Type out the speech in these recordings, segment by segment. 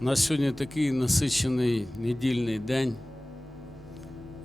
У нас сьогодні такий насичений недільний день.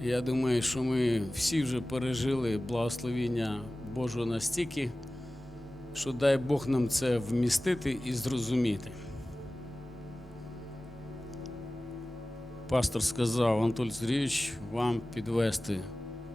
Я думаю, що ми всі вже пережили благословіння Божого настільки, що дай Бог нам це вмістити і зрозуміти. Пастор сказав, Анатолій Сергійович, вам підвести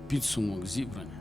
підсумок зібрання.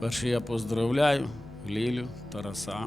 Перше, я поздравляю Лілю, Тараса.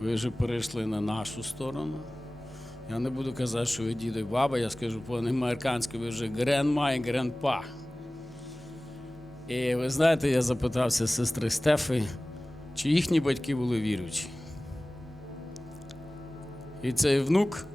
Ви вже перейшли на нашу сторону. Я не буду казати, що ви діди і баба, я скажу по-американськи, ви вже гренма і гренпа. І ви знаєте, я запитався сестри Стефи, чи їхні батьки були віруючі. І цей внук,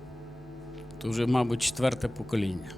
то вже, мабуть, четверте покоління.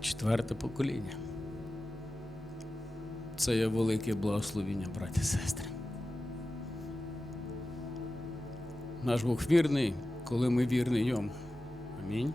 Четверте покоління. Це є велике благословіння, браті і сестри. Наш Бог вірний, коли ми вірні йому. Амінь.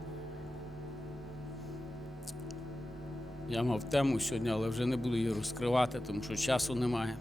Я мав тему сьогодні, але вже не буду її розкривати, тому що часу немає.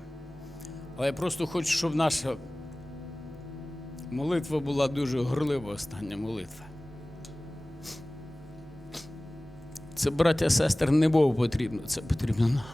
Але я просто хочу, щоб наша молитва була дуже горлива, остання молитва. Це, браття і сестри, не Богу потрібно, це потрібно нам.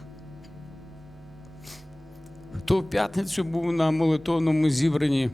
Хто в п'ятницю був на молитовному зібранні,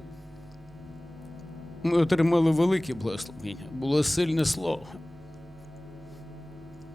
ми отримали велике благословення. Було сильне слово.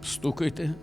Стукайте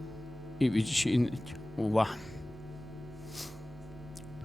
і відчинить вам.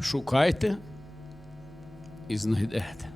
Шукайте і знайдете.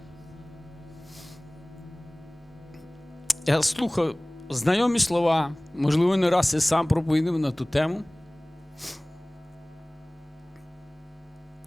Я слухав знайомі слова, можливо, не раз і сам проповідав на ту тему.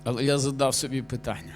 Але я задав собі питання.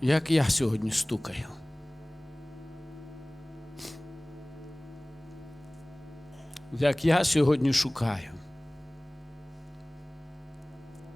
Як я сьогодні стукаю? Як я сьогодні шукаю?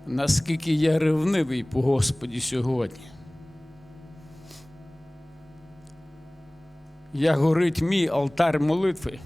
Наскільки я ревнивий по Господі сьогодні? Як горить мій алтар молитви?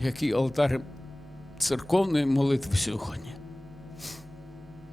Який алтар церковної молитви сьогодні?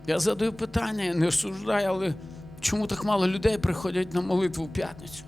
Я задаю питання, я не осуждаю, але чому так мало людей приходять на молитву в п'ятницю?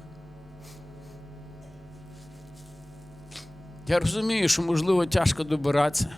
Я розумію, що, можливо, тяжко добиратися.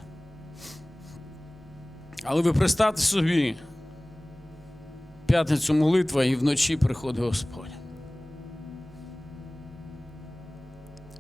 Але ви представте собі, п'ятницю молитва і вночі приходить Господь.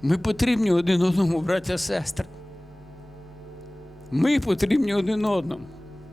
Ми потрібні один одному, браття сестри. Ми потрібні один одному.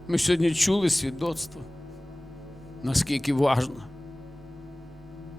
Ми сьогодні чули свідоцтво, наскільки важно.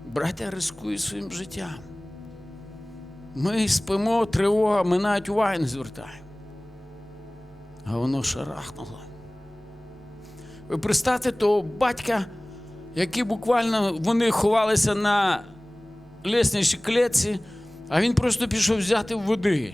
Браття рискують своїм життям. Ми спимо, тривога, ми навіть уваги не звертаємо. А воно шарахнуло. Ви представте того батька, який буквально вони ховалися на ліснішій клетці, а він просто пішов взяти води.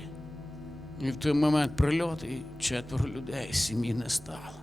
І в той момент прильот, і четверо людей сім'ї не стало.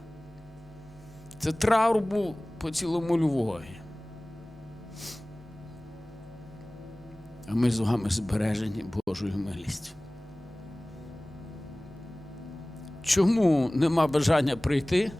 Це траур був по цілому Львові. А ми з вами збережені Божою милістю. Чому нема бажання прийти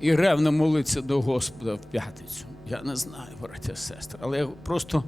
і ревно молитися до Господа в п'ятницю? Я не знаю, браття і сестри, але я просто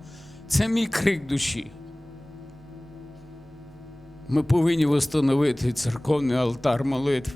це мій крик душі. Ми повинні встановити церковний алтар молитви.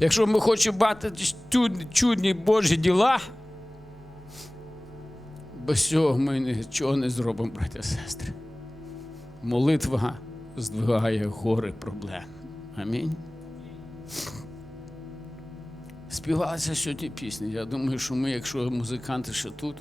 Якщо ми хочемо бачити чудні Божі діла, без цього ми нічого не зробимо, браття і сестри. Молитва здвигає гори проблем. Амінь. Співалися сьогодні пісні. Я думаю, що ми, якщо музиканти ще тут,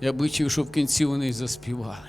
я хотів, щоб в кінці вони заспівали.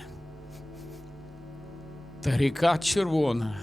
Та ріка червона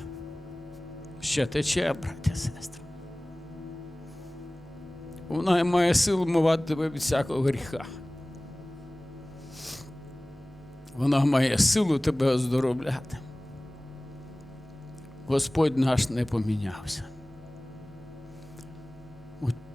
ще тече, браття сестри. Вона має силу мивати тебе від всякого гріха. Вона має силу тебе оздоровляти. Господь наш не помінявся.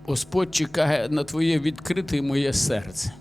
Господь чекає на твоє відкрите моє серце.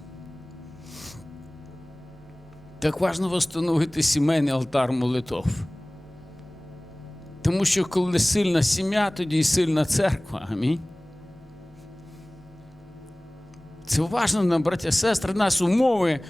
Так важливо встановити сімейний алтар молитов. Тому що коли сильна сім'я, тоді і сильна церква. Амінь. Це уважно нам, браття, сестри, у нас умови,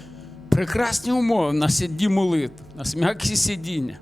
прекрасні умови. У нас є молитв, у нас м'які сидіння.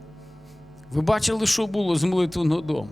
Ви бачили, що було з молитвеного дому?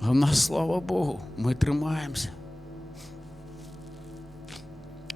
А в нас, слава Богу, ми тримаємося.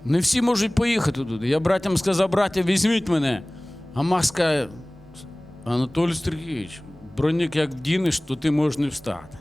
Не всі можуть поїхати туди. Я братям сказав, браття, візьміть мене. А Макс Анатолій Сергійович, бронік як вдінеш, то ти можеш не встати.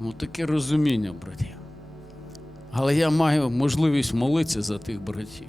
Ну, таке розуміння, братів. Але я маю можливість молитися за тих братів.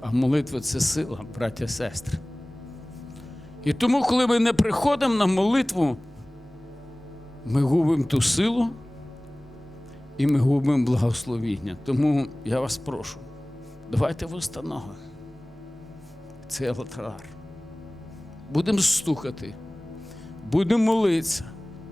А молитва це сила, браття сестри. І тому, коли ми не приходимо на молитву, ми губимо ту силу і ми губимо благословіння. Тому я вас прошу, давайте встановимо цей алтар. Будемо стукати, будемо молитися,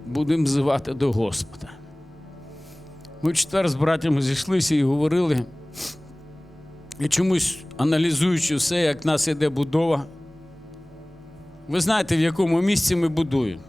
будемо взивати до Господа. Ми четвер з братями зійшлися і говорили, і чомусь аналізуючи все, як в нас іде будова. Ви знаєте, в якому місці ми будуємо.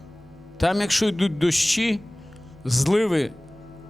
Там, якщо йдуть дощі, зливи,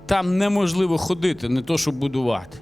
там неможливо ходити, не то, щоб будувати.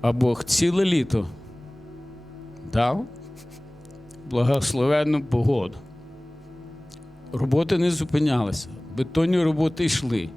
А Бог ціле літо дав благословенну погоду. Роботи не зупинялися, бетонні роботи йшли.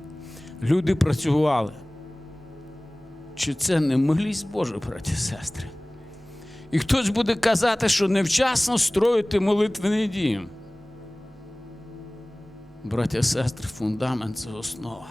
Люди працювали. Чи це не милість Божа, браті і сестри? І хтось буде казати, що невчасно строїти молитвений дім. Браття і сестри, фундамент це основа.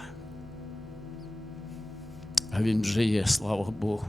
А він вже є, слава Богу.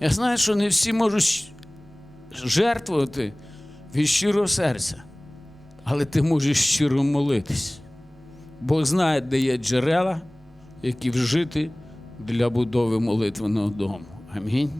Я знаю, що не всі можуть жертвувати від щирого серця, але ти можеш щиро молитись. Бог знає, де є джерела, які вжити для будови молитвеного дому. Амінь.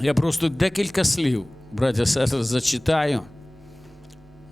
Я просто декілька слів, браття сестри, зачитаю,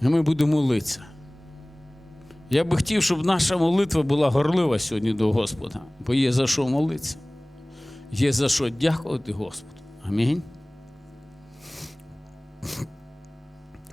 і ми будемо молитися. Я би хотів, щоб наша молитва була горлива сьогодні до Господа, бо є за що молитися. Є за що дякувати Господу. Амінь.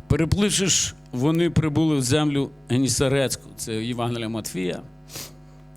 Перепливши ж, вони прибули в землю Генісарецьку, це Євангелія Матфія,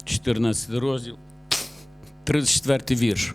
14 розділ, 34 вірш.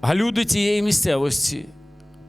А люди тієї місцевості,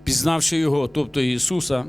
пізнавши його, тобто Ісуса,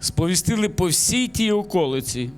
сповістили по всій тій околиці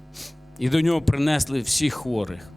і до нього принесли всіх хворих.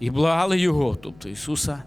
І благали Його, тобто Ісуса,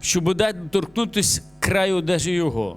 щоб дати доторкнутися краю одежі Його.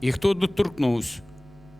І хто доторкнувся,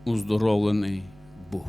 уздоровлений був.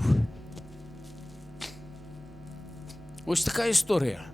Ось така історія.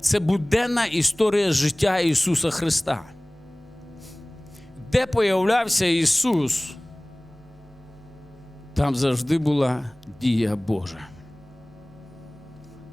Це буденна історія життя Ісуса Христа. Де появлявся Ісус, там завжди була дія Божа.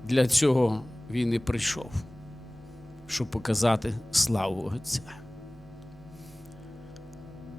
Для цього Він і прийшов, щоб показати славу Отця.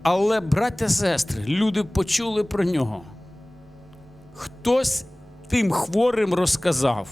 Але, браття сестри, люди почули про нього. Хтось тим хворим розказав,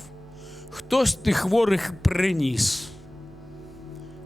хтось тих хворих приніс,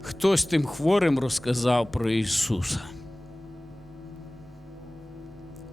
хтось тим хворим розказав про Ісуса.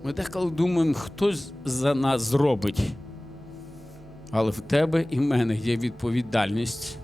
Ми деколи думаємо, хтось за нас зробить. Але в тебе і в мене є відповідальність,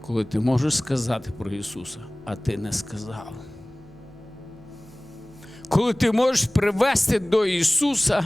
коли ти можеш сказати про Ісуса, а ти не сказав. Коли ти можеш привести до Ісуса,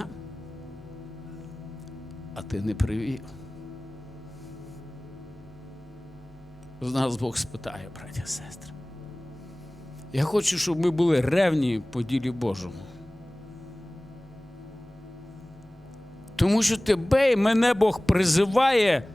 а ти не привів. З нас Бог спитає, браття сестри. Я хочу, щоб ми були ревні по ділі Божому. Тому що тебе і мене Бог призиває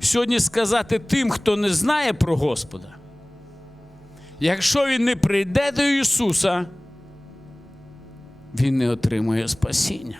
сьогодні сказати тим, хто не знає про Господа. Якщо він не прийде до Ісуса, він не отримує спасіння.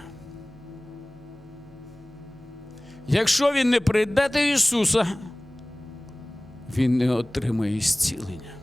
Якщо він не прийде до Ісуса, він не отримує зцілення.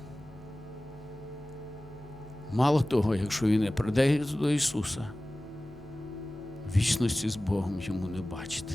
Мало того, якщо він не прийде до Ісуса, вічності з Богом йому не бачити.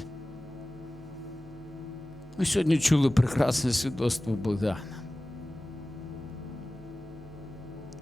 Ми сьогодні чули прекрасне свідоцтво Богдана.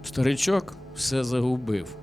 Старичок все загубив.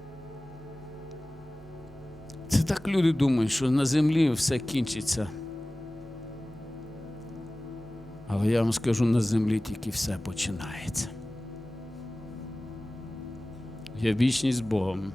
Це так люди думають, що на землі все кінчиться. Але я вам скажу, на землі тільки все починається. Є вічність з Богом,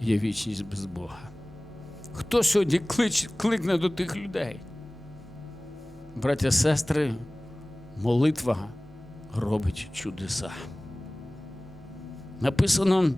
є вічність без Бога. Хто сьогодні клич, кликне до тих людей? Браття, сестри, молитва робить чудеса. Написано,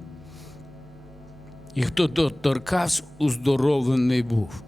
і хто доторкався, уздоровлений був.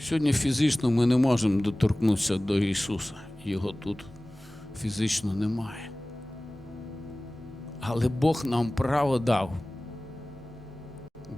Сьогодні фізично ми не можемо доторкнутися до Ісуса. Його тут фізично немає. Але Бог нам право дав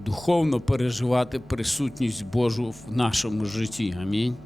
духовно переживати присутність Божу в нашому житті. Амінь.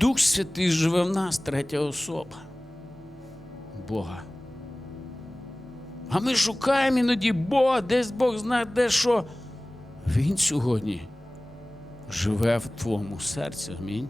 Дух Святий живе в нас, третя особа Бога. А ми шукаємо іноді Бога, десь Бог знає, де що. Він сьогодні живе в твоєму серці. Амінь.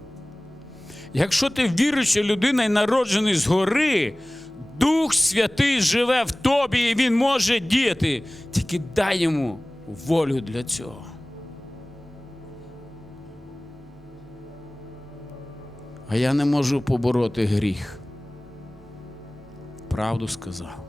Якщо ти віруюча людина і народжений згори, Дух Святий живе в тобі і Він може діяти. Тільки дай йому волю для цього. А я не можу побороти гріх. Правду сказав.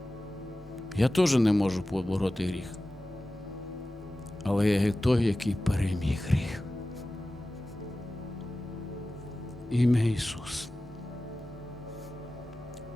Я теж не можу побороти гріх. Але я є той, який переміг гріх. Ім'я Ісус.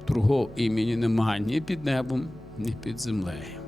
Другого імені немає ні під небом, ні під землею.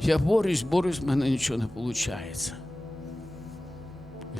Я борюсь, борюсь, в мене нічого не виходить.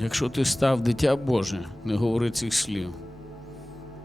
Якщо ти став дитя Боже, не говори цих слів,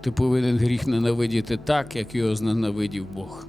ти повинен гріх ненавидіти так, як його зненавидів Бог.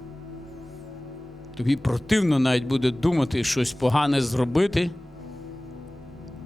Тобі противно навіть буде думати щось погане зробити,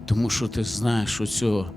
тому що ти знаєш, що цього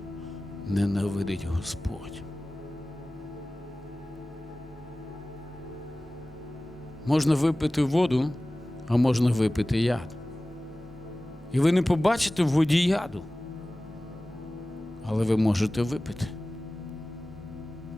ненавидить Господь. Можна випити воду, а можна випити яд. І ви не побачите в воді яду, але ви можете випити.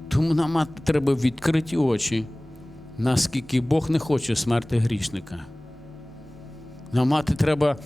Тому нам треба відкриті очі наскільки Бог не хоче смерти грішника. Нам мати треба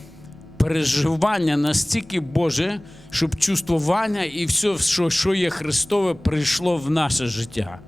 переживання настільки Боже, щоб чувствування і все, що, що є Христове, прийшло в наше життя.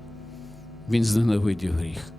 Він зненавидів гріх.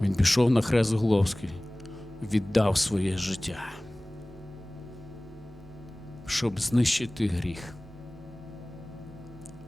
Він пішов на хрест Головський, віддав своє життя, щоб знищити гріх.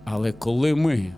Але коли ми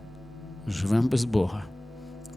живемо без Бога,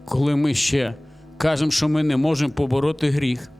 коли ми ще кажемо, що ми не можемо побороти гріх,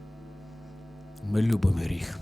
ми любимо гріх.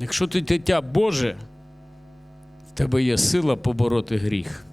Якщо ти дитя Боже, в тебе є сила побороти гріх.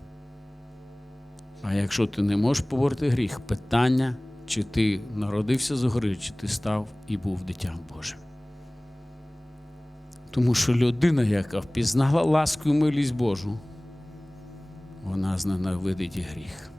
А якщо ти не можеш побороти гріх, питання, чи ти народився згори, чи ти став і був дитям Божим. Тому що людина, яка впізнала ласку і милість Божу, вона зненавидить гріх.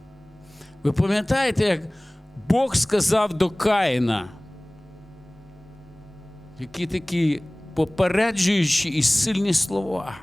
Ви пам'ятаєте, як Бог сказав до Каїна, які такі попереджуючі і сильні слова.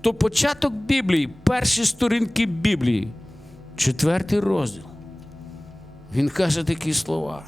То початок Біблії, перші сторінки Біблії, четвертий розділ. Він каже такі слова.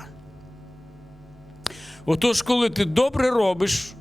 Отож, коли ти добре робиш,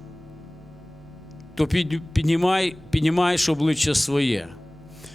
то піднімай, піднімаєш обличчя своє.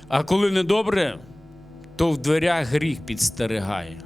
А коли недобре, то в дверях гріх підстерегає.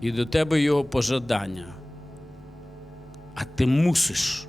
І до тебе його пожадання. А ти мусиш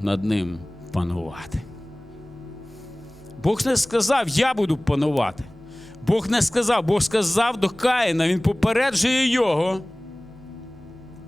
над ним панувати. Бог не сказав, я буду панувати. Бог не сказав, Бог сказав до Каїна, він попереджує його,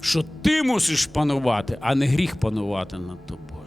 що ти мусиш панувати, а не гріх панувати над тобою.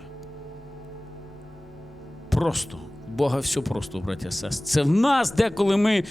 Просто. Бога все просто, браття сестри. Це в нас деколи ми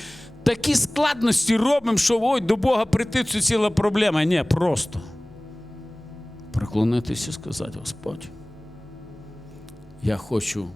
такі складності робимо, що ой, до Бога прийти це ціла проблема. Ні, просто приклонитися і сказати, Господь, я хочу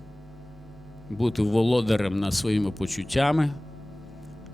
бути володарем над своїми почуттями,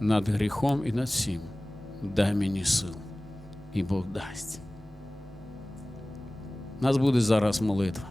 над гріхом і над всім. Дай мені сил. І Бог дасть. У нас буде зараз молитва.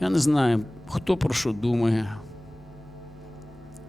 Я не знаю, хто про що думає,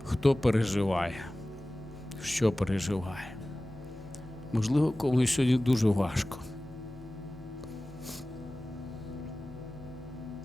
хто переживає, що переживає. Можливо, комусь сьогодні дуже важко.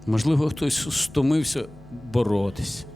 Можливо, хтось стомився боротись.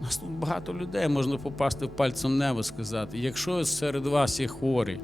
У нас тут багато людей можна попасти в пальцем небо сказати. Якщо серед вас є хворі,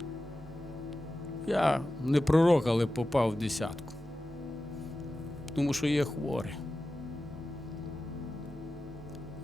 я не пророк, але попав в десятку. Тому що є хворі.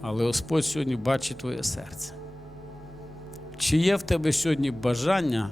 Але Господь сьогодні бачить твоє серце. Чи є в тебе сьогодні бажання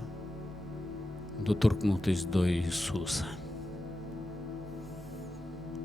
доторкнутися до Ісуса?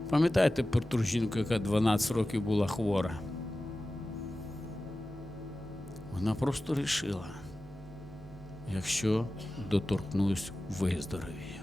Пам'ятаєте про ту жінку, яка 12 років була хвора? Вона просто рішила, якщо доторкнусь, виздоровію.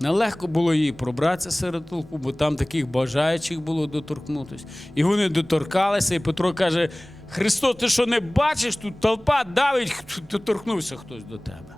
Нелегко було їй пробратися серед толпу, бо там таких бажаючих було доторкнутися. І вони доторкалися, і Петро каже: Христос, ти що не бачиш, тут толпа давить, доторкнувся хтось до тебе.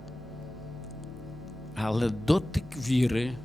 Але дотик віри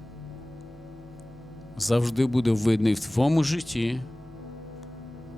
завжди буде видний в твоєму житті,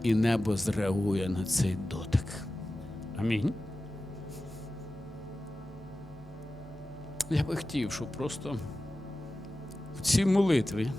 і небо зреагує на цей дотик. Амінь. Я би хотів, щоб просто цій молитві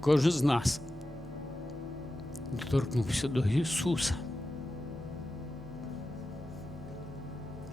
кожен з нас доторкнувся до Ісуса.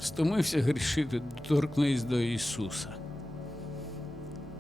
Стомився грішити, доторкнись до Ісуса.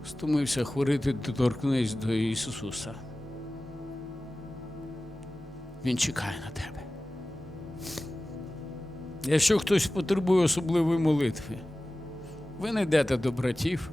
Стомився хворити, доторкнись до Ісуса. Він чекає на тебе. Якщо хтось потребує особливої молитви, ви не йдете до братів,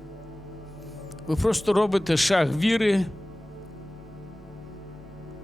ви просто робите шаг віри,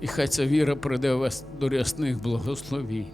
і хай ця віра прийде вас до рясних благословінь.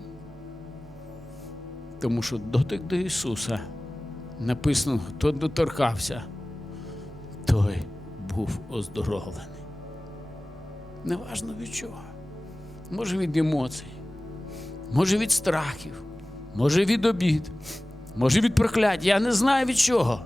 Тому що дотик до Ісуса написано, хто доторкався, той був оздоровлений. Неважно від чого. Може від емоцій, може від страхів, може від обід, може від проклять. Я не знаю від чого.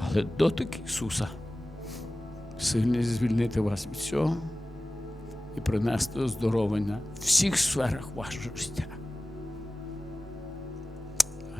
Але дотик Ісуса сильний звільнити вас від цього і принести оздоровлення в всіх сферах вашого життя.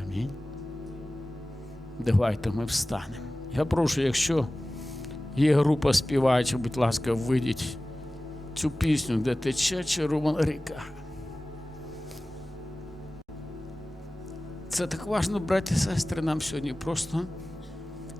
Амінь. Давайте ми встанемо. Я прошу, якщо є група співаюча, будь ласка, вийдіть цю пісню, де тече червона ріка. Це так важливо, браті і сестри, нам сьогодні просто,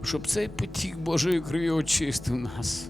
щоб цей потік Божої крові очистив нас.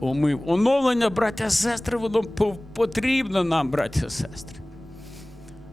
Омив. Оновлення, браття і сестри, воно потрібно нам, браття і сестри.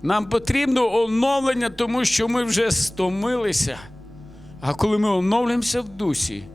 Нам потрібно оновлення, тому що ми вже стомилися. А коли ми оновлюємося в дусі,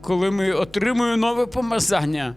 коли ми отримуємо нове помазання,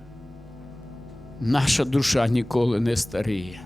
наша душа ніколи не старіє.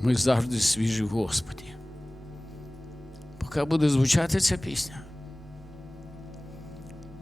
Ми завжди свіжі в Господі. Поки буде звучати ця пісня,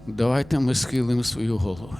давайте ми схилимо свої голови.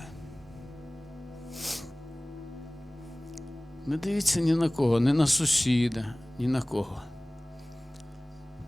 Не дивіться ні на кого, ні на сусіда, ні на кого.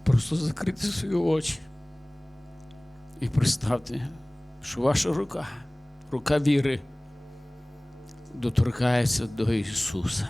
Просто закрийте свої очі і представте, що ваша рука, рука віри, доторкається до Ісуса.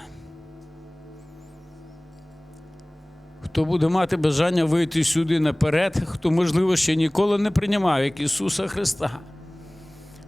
Хто буде мати бажання вийти сюди наперед, хто, можливо, ще ніколи не приймав як Ісуса Христа,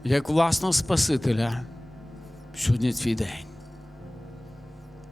як власного Спасителя, сьогодні твій день.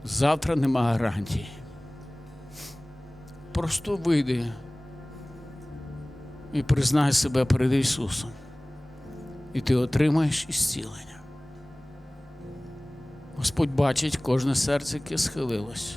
Завтра нема гарантії. Просто вийди і признай себе перед Ісусом. І ти отримаєш ісцілення. Господь бачить кожне серце, яке схилилось.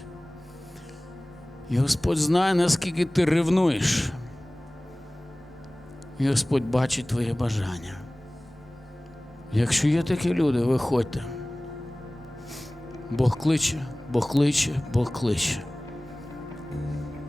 І Господь знає, наскільки ти ревнуєш. І Господь бачить твоє бажання. Якщо є такі люди, виходьте. Бог кличе, Бог кличе, Бог кличе.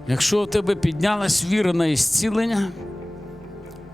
Якщо у тебе піднялась віра на ісцілення,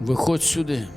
виходь сюди.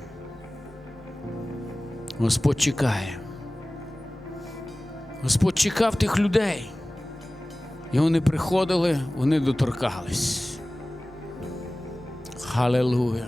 Господь чекає. Господь чекав тих людей. І вони приходили, вони доторкались. Халилуя!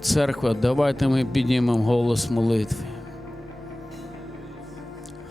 Церква, давайте ми піднімемо голос молитви.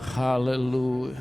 Халилуя!